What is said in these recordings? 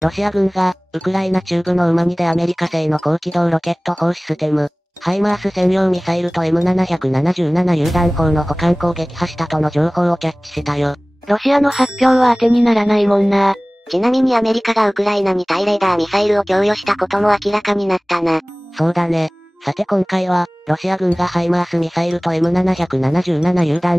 ロシア軍が、ウクライナ中部のウマニでアメリカ製の高機動ロケット砲システム、ハイマース専用ミサイルと M777 榴弾砲の保管攻撃破したとの情報をキャッチしたよ。ロシアの発表は当てにならないもんな。ちなみにアメリカがウクライナに対レーダーミサイルを供与したことも明らかになったな。そうだね。さて今回は、ロシア軍がハイマースミサイルと M777 榴弾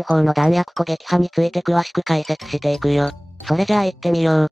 砲の弾薬攻撃波について詳しく解説していくよ。それじゃあ行ってみよう。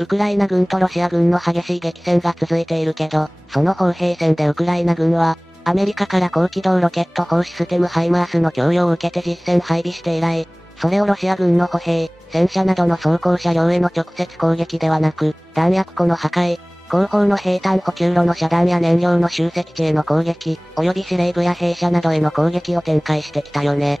ウクライナ軍とロシア軍の激しい激戦が続いているけど、その砲兵戦でウクライナ軍は、アメリカから高機動ロケット砲システムハイマースの供与を受けて実戦配備して以来、それをロシア軍の歩兵、戦車などの装甲車両への直接攻撃ではなく、弾薬庫の破壊、後方の兵隊補給路の遮断や燃料の集積地への攻撃、及び司令部や兵舎などへの攻撃を展開してきたよね。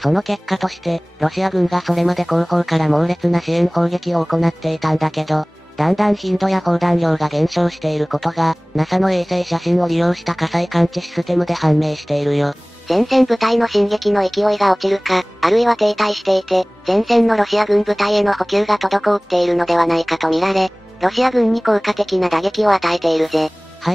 その結果として、ロシア軍がそれまで後方から猛烈な支援砲撃を行っていたんだけど、だんだん頻度や砲弾量が減少していることが、NASA の衛星写真を利用した火災感知システムで判明しているよ。前線部隊の進撃の勢いが落ちるか、あるいは停滞していて、前線のロシア軍部隊への補給が滞っているのではないかと見られ、ロシア軍に効果的な打撃を与えているぜ。ハ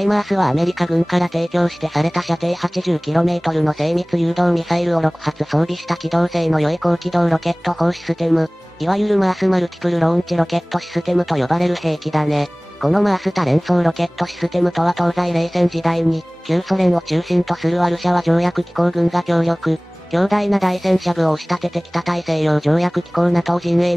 イマースはアメリカ軍から提供してされた射程 80km の精密誘導ミサイルを6発装備した機動性の良い高機動ロケット砲システム、いわゆるマースマルティプルローンチロケットシステムと呼ばれる兵器だね。このマース多連装ロケットシステムとは東西冷戦時代に、旧ソ連を中心とするワルシャワ条約機構軍が協力、強大な大戦車部を押し立てて北大西洋条約機構 NATO 陣営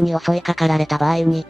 に襲いかかられた場合に、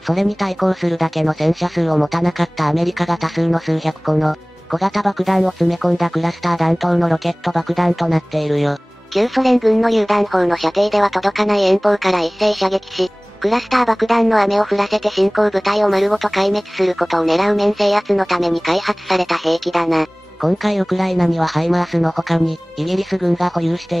それに対抗するだけの戦車数を持たなかったアメリカが多数の数百個の小型爆弾を詰め込んだクラスター弾頭のロケット爆弾となっているよ。旧ソ連軍の榴弾砲の射程では届かない遠方から一斉射撃し、クラスター爆弾の雨を降らせて進行部隊を丸ごと壊滅することを狙う面制圧のために開発された兵器だな。今回ウクライナにはハイマースの他に、イギリス軍が保有して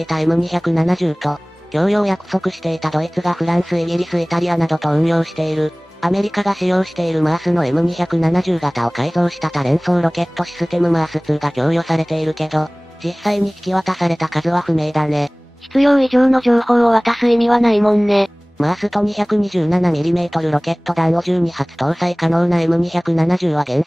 いた M270 と、供与を約束していたドイツがフランス、イギリス、イタリアなどと運用している、アメリカが使用しているマースの M270 型を改造した多連装ロケットシステムマース2が供与されているけど、実際に引き渡された数は不明だね。必要以上の情報を渡す意味はないもんね。マースと 227mm ロケット弾を12発搭載可能な M270 は現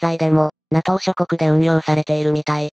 在でも、NATO 諸国で運用されているみたい。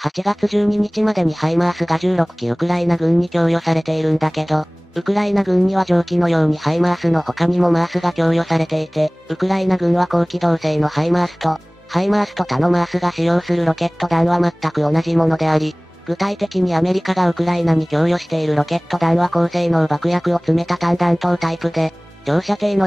8月12日までにハイマースが16機ウクライナ軍に供与されているんだけど、ウクライナ軍には蒸気のようにハイマースの他にもマースが供与されていて、ウクライナ軍は高機動性のハイマースと、ハイマースと他のマースが使用するロケット弾は全く同じものであり、具体的にアメリカがウクライナに供与しているロケット弾は高性能爆薬を詰めた単弾頭タイプで、乗射程の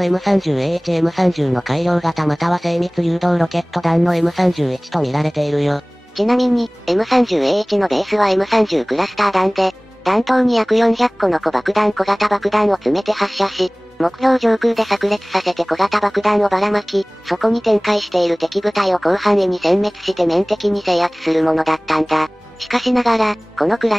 M30AHM30 の改良型または精密誘導ロケット弾の M31 と見られているよ。ちなみに、M30AH のベースは M30 クラスター弾で、弾頭に約400個の小爆弾小型爆弾を詰めて発射し、目標上空で炸裂させて小型爆弾をばらまき、そこに展開している敵部隊を広範囲に殲滅して面的に制圧するものだったんだ。しかしながら、このクラ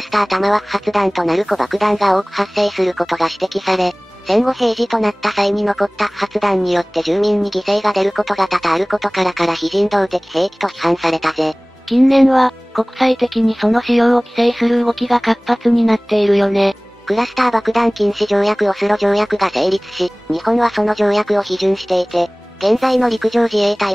スター弾は不発弾となる小爆弾が多く発生することが指摘され、戦後平時となった際に残った不発弾によって住民に犠牲が出ることが多々あることからから非人道的兵器と批判されたぜ。近年は、国際的にその使用を規制する動きが活発になっているよね。クラスター爆弾禁止条約オスロ条約が成立し、日本はその条約を批准していて、現在の陸上自衛隊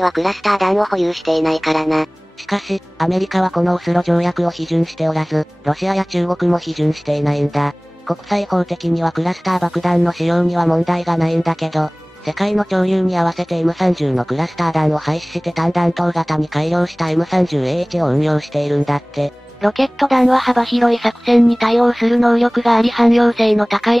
はクラスター弾を保有していないからな。しかし、アメリカはこのオスロ条約を批准しておらず、ロシアや中国も批准していないんだ。国際法的にはクラスター爆弾の使用には問題がないんだけど、世界の潮流に合わせて M30 のクラスター弾を廃止して単弾頭型に改良した M30AH を運用しているんだって。ロケット弾は幅広い作戦に対応する能力があり汎用性の高い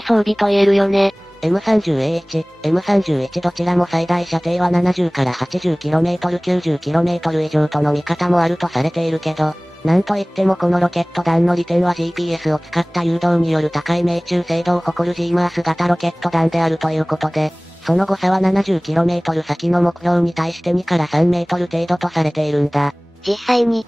装備と言えるよね。M30AH、M31 どちらも最大射程は70から 80km、90km 以上との見方もあるとされているけど、なんといってもこのロケット弾の利点は GPS を使った誘導による高い命中精度を誇る GMARS 型ロケット弾であるということで、その誤差は 70km 先の目標に対して2から3メートル程度とされているんだ。実際に、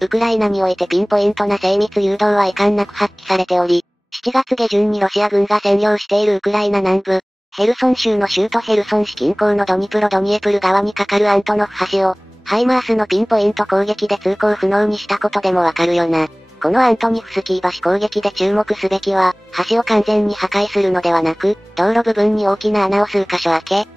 ウクライナにおいてピンポイントな精密誘導は遺憾なく発揮されており、7月下旬にロシア軍が占領しているウクライナ南部、ヘルソン州の州都ヘルソン市近郊のドニプロドニエプル川に架かるアントノフ橋を、ハイマースのピンポイント攻撃で通行不能にしたことでもわかるよな。このアントニフスキー橋攻撃で注目すべきは、橋を完全に破壊するのではなく、道路部分に大きな穴を数箇所開け、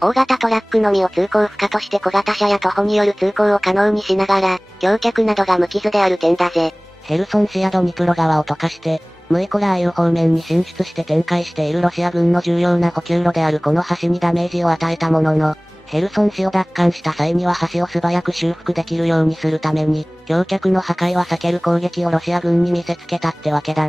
大型トラックのみを通行不可として小型車や徒歩による通行を可能にしながら、橋脚などが無傷である点だぜ。ヘルソン市やドニプロ川を溶かして、ムイコラーユ方面に進出して展開しているロシア軍の重要な補給路であるこの橋にダメージを与えたものの、ヘルソン市を奪還した際には橋を素早く修復できるようにするために、橋脚の破壊は避ける攻撃をロシア軍に見せつけたってわけだ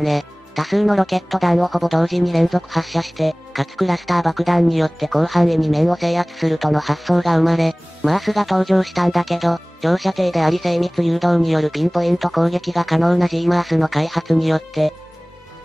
ね。多数のロケット弾をほぼ同時に連続発射して、かつクラスター爆弾によって広範囲に面を制圧するとの発想が生まれ、マースが登場したんだけど、長射程であり精密誘導によるピンポイント攻撃が可能な G マースの開発によって、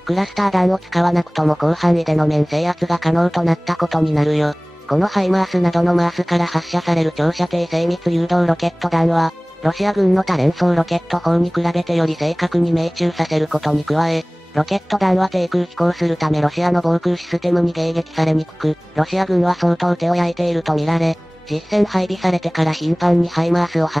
クラスター弾を使わなくとも広範囲での面制圧が可能となったことになるよ。このハイマースなどのマースから発射される長射程精密誘導ロケット弾は、ロシア軍の多連装ロケット砲に比べてより正確に命中させることに加え、ロケット弾は低空飛行するためロシアの防空システムに迎撃されにくく、ロシア軍は相当手を焼いていると見られ、実戦配備されてから頻繁にハイマースを破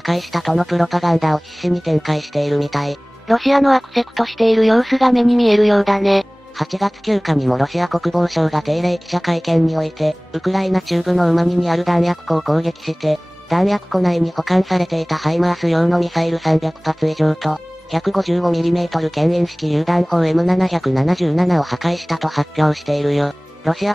壊したとのプロパガンダを必死に展開しているみたい。ロシアのアクセクトしている様子が目に見えるようだね。8月9日にもロシア国防省が定例記者会見において、ウクライナ中部のウマニにある弾薬庫を攻撃して、弾薬庫内に保管されていたハイマース用のミサイル300発以上と、155mm 牽引式榴弾砲 M777 を破壊したと発表しているよ。ロシア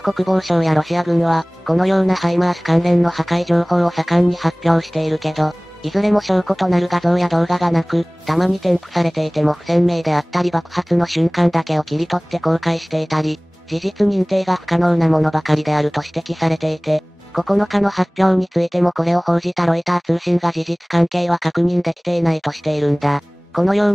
国防省やロシア軍は、このようなハイマース関連の破壊情報を盛んに発表しているけど、いずれも証拠となる画像や動画がなく、たまに添付されていても不鮮明であったり爆発の瞬間だけを切り取って公開していたり、事実認定が不可能なものばかりであると指摘されていて、9日の発表についてもこれを報じたロイター通信が事実関係は確認できていないとしているんだ。このよう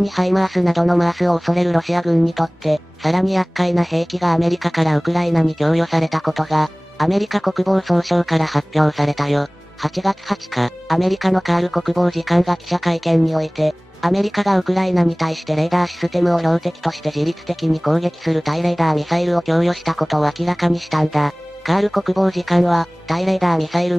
にハイマースなどのマースを恐れるロシア軍にとって、さらに厄介な兵器がアメリカからウクライナに供与されたことが、アメリカ国防総省から発表されたよ。8月20日、アメリカのカール国防次官が記者会見において、アメリカがウクライナに対してレーダーシステムを標的として自律的に攻撃する対レーダーミサイルを供与したことを明らかにしたんだ。カール国防次官は、対レーダーミサイル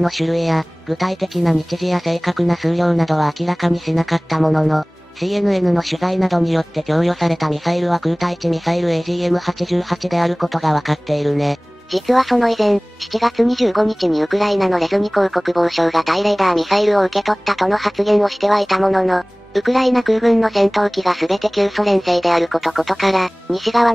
の種類や、具体的な日時や正確な数量などは明らかにしなかったものの、CNN の取材などによって供与されたミサイルは空対地ミサイル AGM88 であることがわかっているね。実はその以前、7月25日にウクライナのレズニコー国防省が対レーダーミサイルを受け取ったとの発言をしてはいたものの、ウクライナ空軍の戦闘機が全て旧ソ連製であることことから、西側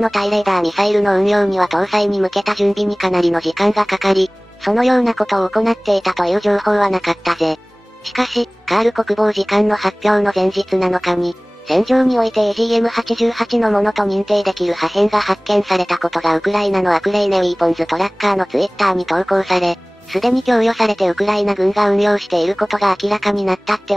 の対レーダーミサイルの運用には搭載に向けた準備にかなりの時間がかかり、そのようなことを行っていたという情報はなかったぜ。しかし、カール国防次官の発表の前日7日に、戦場において AGM88 のものと認定できる破片が発見されたことがウクライナのアクレイネウィーポンズトラッカーのツイッターに投稿され、すでに供与されてウクライナ軍が運用していることが明らかになったって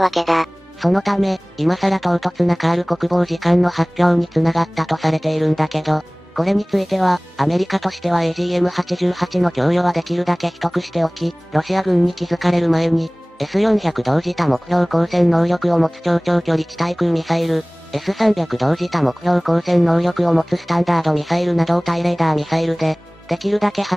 わけだ。そのため、今更唐突なカール国防次官の発表に繋がったとされているんだけど、これについては、アメリカとしては AGM88 の供与はできるだけ秘匿しておき、ロシア軍に気づかれる前に、S400 同時多目標光線能力を持つ超長距離地対空ミサイル、S300 同時多目標光線能力を持つスタンダードミサイルなどを対レーダーミサイルで、できるだけ破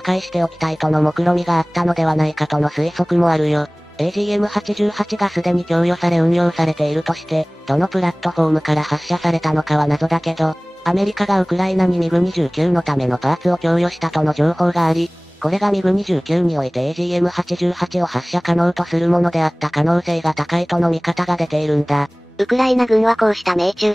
壊しておきたいとの目論みがあったのではないかとの推測もあるよ。AGM88 がすでに供与され運用されているとして、どのプラットフォームから発射されたのかは謎だけど、アメリカがウクライナにミグ29のためのパーツを供与したとの情報があり、これがミグ29において AGM88 を発射可能とするものであった可能性が高いとの見方が出ているんだ。ウクライナ軍はこうした命中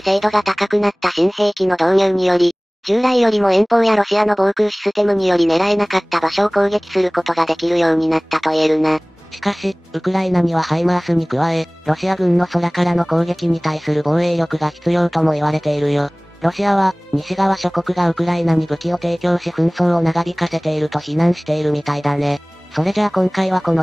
精度が高くなった新兵器の導入により、従来よりも遠方やロシアの防空システムにより狙えなかった場所を攻撃することができるようになったと言えるな。しかし、ウクライナにはハイマースに加え、ロシア軍の空からの攻撃に対する防衛力が必要とも言われているよ。ロシアは、西側諸国がウクライナに武器を提供し紛争を長引かせていると非難しているみたいだね。それじゃあ今回はこの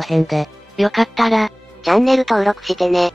辺で。よかったら、チャンネル登録してね。